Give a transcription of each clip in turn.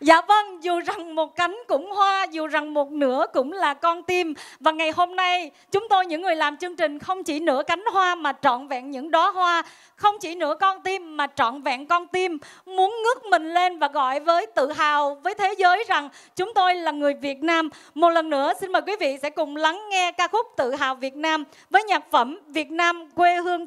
Dạ vâng, dù rằng một cánh cũng hoa, dù rằng một nửa cũng là con tim. Và ngày hôm nay chúng tôi những người làm chương trình không chỉ nửa cánh hoa mà trọn vẹn những đóa hoa Không chỉ nửa con tim mà trọn vẹn con tim Muốn ngước mình lên và gọi với tự hào với thế giới rằng chúng tôi là người Việt Nam. Một lần nữa xin mời quý vị sẽ cùng lắng nghe ca khúc Tự hào Việt Nam Với nhạc phẩm Việt Nam quê hương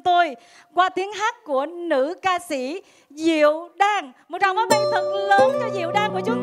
tôi Qua tiếng hát của nữ ca sĩ Diệu Đan. Một tràng pháo tay thật lớn cho Diệu Đan của chúng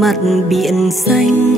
mặt biển xanh,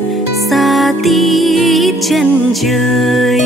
xa tít chân trời.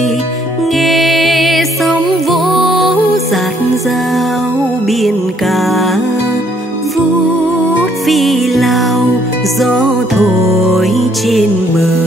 Nghe sóng vỗ giạt rào biển cả, vút phi lao gió thổi trên bờ.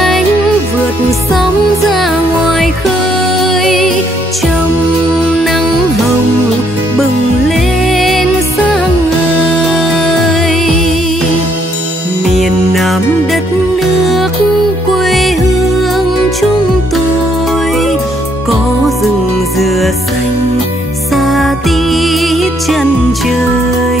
Trời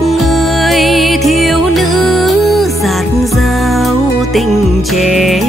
người thiếu nữ giạt dao tình trẻ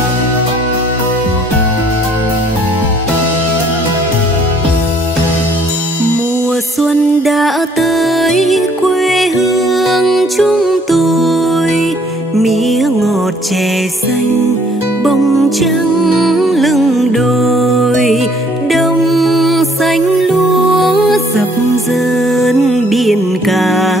một chè xanh bông trắng lưng đồi, đông xanh lúa dập dơn biển cả.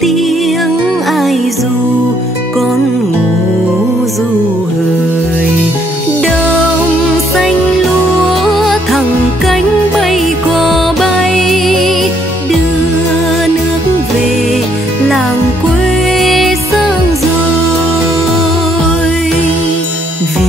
Tiếng ai dù con ngủ du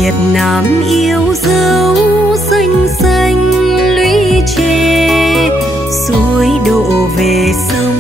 Việt Nam yêu dấu xanh xanh lũy tre suối đổ về sông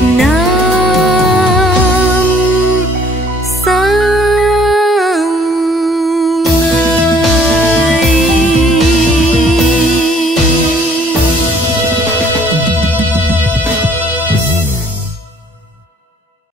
No.